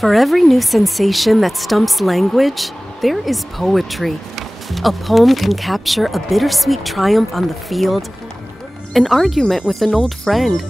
For every new sensation that stumps language, there is poetry. A poem can capture a bittersweet triumph on the field, an argument with an old friend,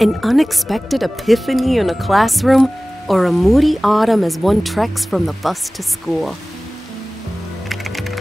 an unexpected epiphany in a classroom, or a moody autumn as one treks from the bus to school.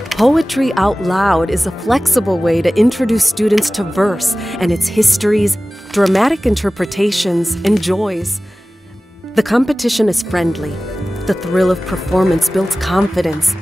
Poetry Out Loud is a flexible way to introduce students to verse and its histories, dramatic interpretations, and joys. The competition is friendly. The thrill of performance builds confidence.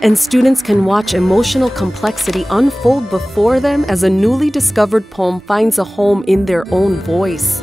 And students can watch emotional complexity unfold before them as a newly discovered poem finds a home in their own voice.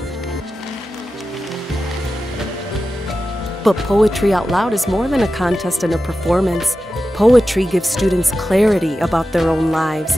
But Poetry Out Loud is more than a contest and a performance. Poetry gives students clarity about their own lives.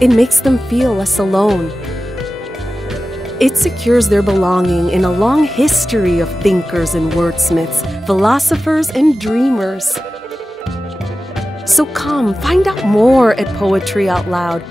It makes them feel less alone. It secures their belonging in a long history of thinkers and wordsmiths, philosophers and dreamers. So come, find out more at Poetry Out Loud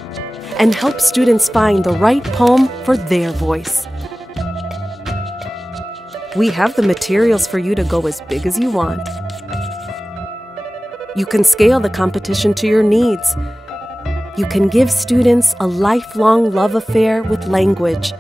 and help students find the right poem for their voice. We have the materials for you to go as big as you want. You can scale the competition to your needs. You can give students a lifelong love affair with language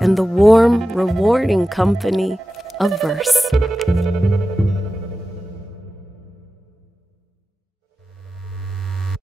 and the warm, rewarding company of verse.